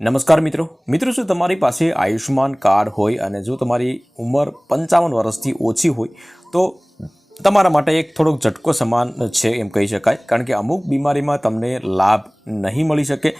નમસ્કાર મિત્રો. મિત્રો, શું તમારી પાસે આયુષ્યમાન કાર્ડ હોય અને જો તમારી ઉંમર પંચાવન વર્ષથી ઓછી હોય, તો તમારા માટે એક થોડોક ઝટકો સમાન છે એમ કહી શકાય. કારણ કે અમુક બીમારીમાં તમને લાભ નહીં મળી શકે,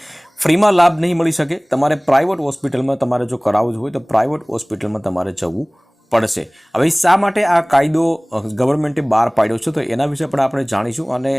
ફ્રીમાં લાભ નહીં મળી શકે. તમારે પ્રાઇવેટ હોસ્પિટલમાં તમારે જો કરાવવું જ હોય, તો પ્રાઇવેટ હોસ્પિટલમાં તમારે જવું પડશે. હવે શા માટે આ કાયદો ગવર્મેન્ટે બહાર પાડ્યો છે, તો એના વિશે પણ આપણે જાણીશું અને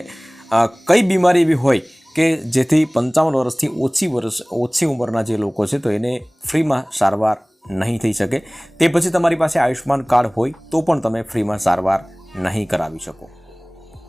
કઈ બીમારી એવી હોય કે જેથી પંચાવન વર્ષથી ઓછી વર્ષ, ઓછી ઉંમરના જે લોકો છે તો એને ફ્રીમાં સારવાર નહીં થઈ શકે. તે પછી તમારી પાસે આયુષ્માન કાર્ડ હોય તો પણ તમે ફ્રીમાં સારવાર નહીં કરાવી શકો.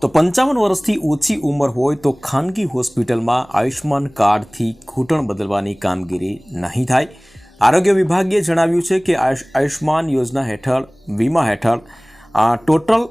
તો પંચાવન વર્ષથી ઓછી ઉંમર હોય તો ખાનગી હોસ્પિટલમાં આયુષ્યમાન કાર્ડથી ઘૂંટણ બદલવાની કામગીરી નહીં થાય. આરોગ્ય વિભાગે જણાવ્યું છે કે આયુષ્યમાન યોજના હેઠળ, વીમા હેઠળ ટોટલ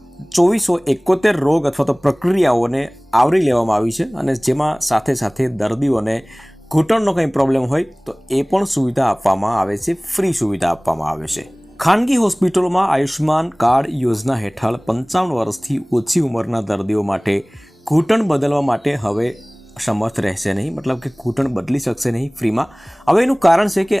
ચોવીસો એકોતેર રોગ અથવા તો પ્રક્રિયાઓને આવરી લેવામાં આવી છે અને જેમાં સાથે સાથે દર્દીઓને ઘૂંટણનો કંઈ પ્રોબ્લેમ હોય તો એ પણ સુવિધા આપવામાં આવે છે ફ્રી સુવિધા આપવામાં આવે છે. ખાનગી હોસ્પિટલોમાં આયુષ્યમાન કાર્ડ યોજના હેઠળ પંચાવન વર્ષથી ઓછી ઉંમરના દર્દીઓ માટે ઘૂંટણ બદલવા માટે હવે સમર્થ રહેશે નહીં, મતલબ કે ઘૂંટણ બદલી શકશે નહીં ફ્રીમાં. હવે એનું કારણ છે કે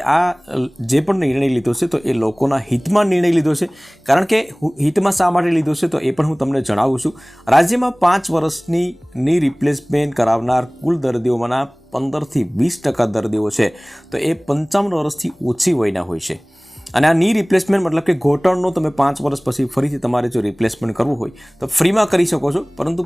આ જે પણ નિર્ણય લીધો છે, તો એ લોકોના હિતમાં નિર્ણય લીધો છે. કારણ કે હિતમાં શા માટે લીધો છે, તો એ પણ હું તમને જણાવું છું. રાજ્યમાં પાંચ વર્ષની ની રિપ્લેસમેન્ટ કરાવનાર કુલ દર્દીઓમાંના પંદરથી વીસ ટકા દર્દીઓ છે. તો એ પંચાવન વર્ષથી ઓછી વયના હોય છે. અને આ ની રિપ્લેસમેન્ટ મતલબ કે ઘોટણનો તમે પાંચ વર્ષ પછી ફરીથી તમારે જો રિપ્લેસમેન્ટ કરવું હોય, તો ફ્રીમાં કરી શકો છો. પરંતુ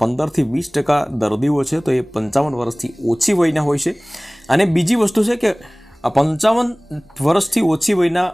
પંદરથી વીસ ટકા દર્દીઓ છે, તો એ પંચાવન વર્ષથી ઓછી વયના હોય છે. અને બીજી વસ્તુ છે કે પંચાવન વર્ષથી ઓછી વયના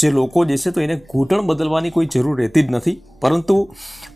જે લોકો જે છે, તો એને ઘૂંટણ બદલવાની કોઈ જરૂર રહેતી જ નથી. પરંતુ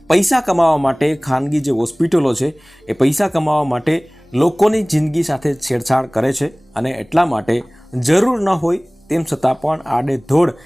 પૈસા કમાવા માટે ખાનગી જે હોસ્પિટલો છે, એ પૈસા કમાવા માટે લોકોની જિંદગી સાથે છેડછાડ કરે છે. અને એટલા માટે જરૂર ન હોય તેમ છતાં પણ આડેધોડ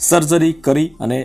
સર્જરી કરી અને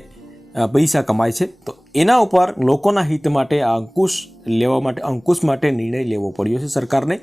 પૈસા કમાય છે. તો એના ઉપર લોકોના હિત માટે આ અંકુશ લેવા માટે, અંકુશ માટે નિર્ણય લેવો પડ્યો છે સરકારને.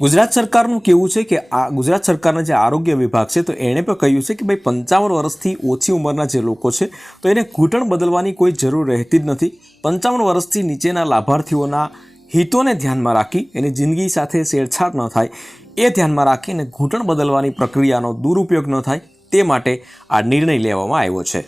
ગુજરાત સરકારનું કેવું છે કે આ, ગુજરાત સરકારના જે આરોગ્ય વિભાગ છે, તો એણે પણ કહ્યું છે કે ભાઈ પંચાવન વર્ષથી ઓછી ઉંમરના જે લોકો છે, તો એને ઘૂંટણ બદલવાની કોઈ જરૂર રહેતી જ નથી. પંચાવન વર્ષથી નીચેના લાભાર્થીઓના હિતોને ધ્યાનમાં રાખી, એની જિંદગી સાથે છેડછાડ ન થાય. એ ધ્યાનમાં રાખીને ઘૂંટણ બદલવાની પ્રક્રિયાનો દુરુપયોગ ન થાય તે માટે આ નિર્ણય લેવામાં આવ્યો છે.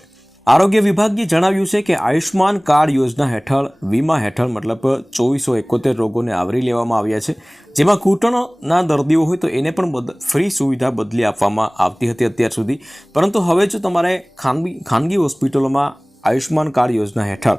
આરોગ્ય વિભાગે જણાવ્યું છે કે આયુષ્માન કાર્ડ યોજના હેઠળ, વીમા હેઠળ મતલબ ચોવીસો એકોતેર રોગોને આવરી લેવામાં આવ્યા છે. જેમાં ઘૂંટણોના દર્દીઓ હોય તો એને પણ ફ્રી સુવિધા બદલી આપવામાં આવતી હતી અત્યાર સુધી. પરંતુ હવે જો તમારે ખાનગી ખાનગી હોસ્પિટલોમાં આયુષ્માન કાર્ડ યોજના હેઠળ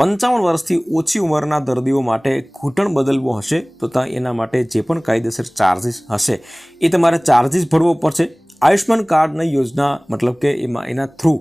પંચાવન વર્ષથી ઓછી ઉંમરના દર્દીઓ માટે ઘૂંટણ બદલવું હશે તો ત્યાં એના માટે જે પણ કાયદેસર ચાર્જિસ હશે, એ તમારે ચાર્જિસ ભરવો પડશે. આયુષ્યમાન કાર્ડની યોજના, મતલબ કે એમાં એના થ્રુ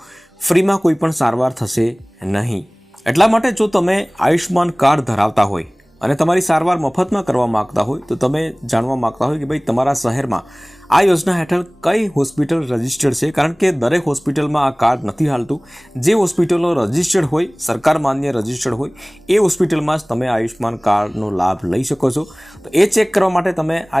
ફ્રીમાં કોઈ પણ સારવાર થશે નહીં. એટલા માટે જો તમે આયુષ્યમાન કાર્ડ ધરાવતા હોય અને તમારી સારવાર મફતમાં કરવા માગતા હોય તો તમે જાણવા માગતા હોય કે ભાઈ તમારા શહેરમાં આ યોજના હેઠળ કઈ હોસ્પિટલ રજિસ્ટર્ડ છે? કારણ કે દરેક હોસ્પિટલમાં આ કાર્ડ નથી હાલતું. જે હોસ્પિટલો રજિસ્ટર્ડ હોય, સરકાર માન્ય રજિસ્ટર્ડ હોય, એ હોસ્પિટલમાં જ તમે આયુષ્માન કાર્ડનો લાભ લઈ શકો છો. તો એ ચેક કરવા માટે તમે આ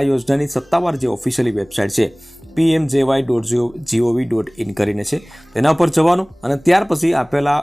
યોજનાની સત્તાવાર જે ઓફિશિયલી વેબસાઇટ છે પીએમ જેવાય ડોટ જીઓ જીઓવી ડોટ ઇન કરીને છે. તેના પર જવાનું અને ત્યાર પછી આપેલા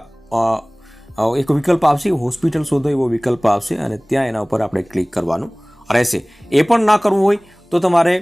એક વિકલ્પ આવશે, હોસ્પિટલ શોધો એવો વિકલ્પ આવશે અને ત્યાં એના ઉપર આપણે ક્લિક કરવાનું રહેશે. એ પણ ના કરવું હોય તો તમારે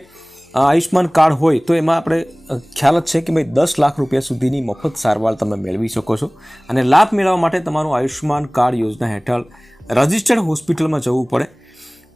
આયુષ્માન કાર્ડ હોય તો એમાં આપણે ખ્યાલ જ છે કે ભાઈ દસ લાખ રૂપિયા સુધીની મફત સારવાર તમે મેળવી શકો છો અને લાભ મેળવવા માટે તમારું આયુષ્માન કાર્ડ યોજના હેઠળ રજિસ્ટર્ડ હોસ્પિટલમાં જવું પડે.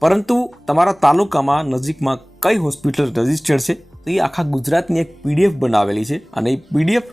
પરંતુ તમારા તાલુકામાં નજીકમાં કઈ હોસ્પિટલ રજિસ્ટર્ડ છે? તો એ આખા ગુજરાતની એક પીડીએફ બનાવેલી છે અને એ પીડીએફ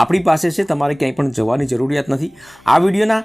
આપણી પાસે છે, તમારે ક્યાંય પણ જવાની જરૂરિયાત નથી. આ વિડીયોના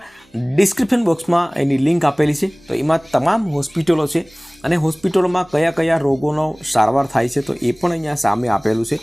ડિસ્ક્રિપ્શન બોક્સમાં એની લિંક આપેલી છે, તો એમાં તમામ હોસ્પિટલો છે અને હોસ્પિટલોમાં કયા કયા રોગોનો સારવાર થાય છે, તો એ પણ અહીંયા સામે આપેલું છે.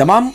તમામ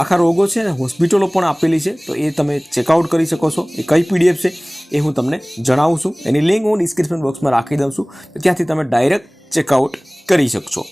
આખા રોગો છે ને હોસ્પિટલો પણ આપેલી છે, તો એ તમે ચેકઆઉટ કરી શકો છો. એ કઈ પીડીએફ છે એ હું તમને જણાવું છું. એની લિંક હું ડિસ્ક્રિપ્શન બોક્સમાં રાખી દઉં છું ત્યાંથી તમે ડાયરેક્ટ ચેકઆઉટ કરી શકશો.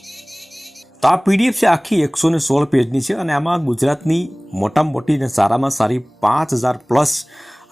તો આ પીડીએફ છે આખી એકસો ને સોળ પેજની છે અને આમાં ગુજરાતની મોટામાં મોટી અને સારામાં સારી પાંચ હજાર પ્લસ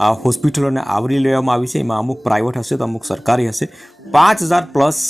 આ હોસ્પિટલોને આવરી લેવામાં આવી છે. એમાં અમુક પ્રાઇવેટ હશે તો અમુક સરકારી હશે. પાંચ હજાર પ્લસ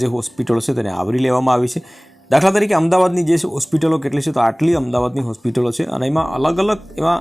જે હોસ્પિટલો છે તેને આવરી લેવામાં આવી છે. દાખલા તરીકે અમદાવાદની જે હોસ્પિટલો કેટલી છે તો આટલી અમદાવાદની હોસ્પિટલો છે અને એમાં અલગ અલગ એમાં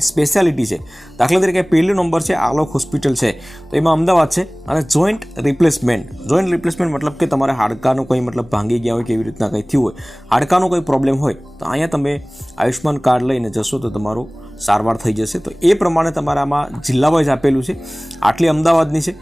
સ્પેશિયાલિટી છે. દાખલા તરીકે પહેલો નંબર છે આલોક હોસ્પિટલ છે. તો એમાં અમદાવાદ છે અને જોઈન્ટ રિપ્લેસમેન્ટ. જોઈન્ટ રિપ્લેસમેન્ટ મતલબ કે તમારે હાડકાનું કોઈ મતલબ ભાંગી ગયા હોય કે એવી રીતના કંઈ થયું હોય. હાડકાનો કોઈ પ્રોબ્લેમ હોય તો અહીંયા તમે આયુષ્યમાન કાર્ડ લઈને જશો તો તમારું સારવાર થઈ જશે. તો એ પ્રમાણે તમારા આમાં જિલ્લા વાઇઝ આપેલું છે. આટલી અમદાવાદની છે.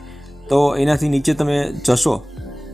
તો એનાથી નીચે તમે જશો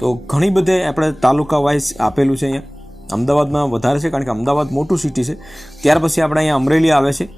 તો ઘણી બધે આપણે તાલુકા વાઇઝ આપેલું છે અહીંયા. અમદાવાદમાં વધારે છે કારણ કે અમદાવાદ મોટું સિટી છે. ત્યાર પછી આપણે અહીંયા અમરેલી આવે છે.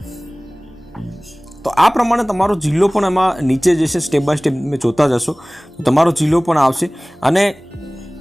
તો આ પ્રમાણે તમારો જિલ્લો પણ એમાં નીચે જે છે સ્ટેપ બાય સ્ટેપ તમે જોતા જશો. તો તમારો જિલ્લો પણ આવશે. અને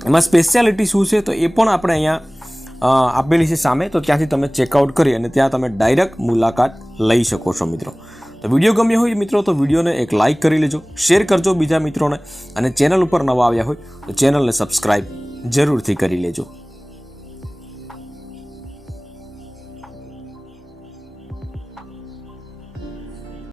એમાં સ્પેશિયાલિટી શું છે, તો એ પણ આપણે અહીંયા આપેલી છે સામે. તો ત્યાંથી તમે ચેકઆઉટ કરી અને ત્યાં તમે ડાયરેક્ટ મુલાકાત લઈ શકો છો મિત્રો. તો વીડિયો ગમ્યો હોય મિત્રો, તો વિડીયોને એક લાઇક કરી લેજો શેર કરજો બીજા મિત્રોને. અને ચેનલ ઉપર નવા આવ્યા હોય, તો ચેનલને સબસ્ક્રાઈબ જરૂરથી કરી લેજો.